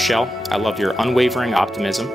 Michelle, I love your unwavering optimism.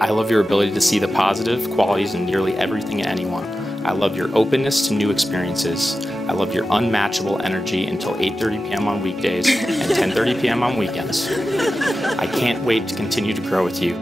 I love your ability to see the positive qualities in nearly everything and anyone. I love your openness to new experiences. I love your unmatchable energy until 8:30 p.m. on weekdays and 10:30 p.m. on weekends. I can't wait to continue to grow with you.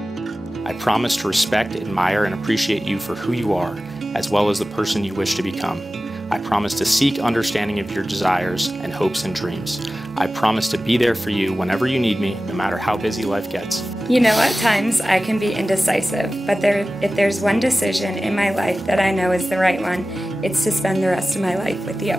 I promise to respect, admire, and appreciate you for who you are, as well as the person you wish to become. I promise to seek understanding of your desires and hopes and dreams. I promise to be there for you whenever you need me, no matter how busy life gets. You know, at times I can be indecisive, but there, if there's one decision in my life that I know is the right one, it's to spend the rest of my life with you.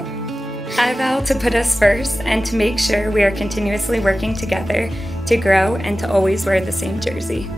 I vow to put us first and to make sure we are continuously working together to grow and to always wear the same jersey.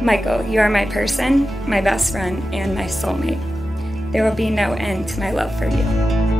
Michael, you are my person, my best friend, and my soulmate. There will be no end to my love for you.